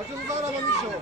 A co zaraz mam misio?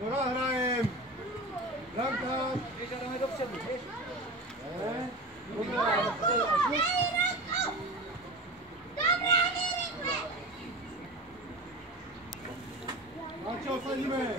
Dobra, grałem. Bramka. Wiesz, ale do przodu, wiesz? Dobra, Dobra, nie A co, salimy?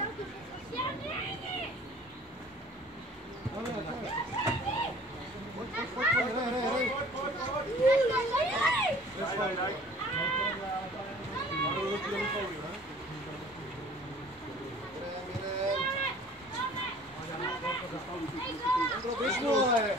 Andro, wyszło, ale.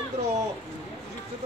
Andro, ty się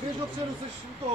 przebrano. Andro, ale wiesz, no przerzuć coś to.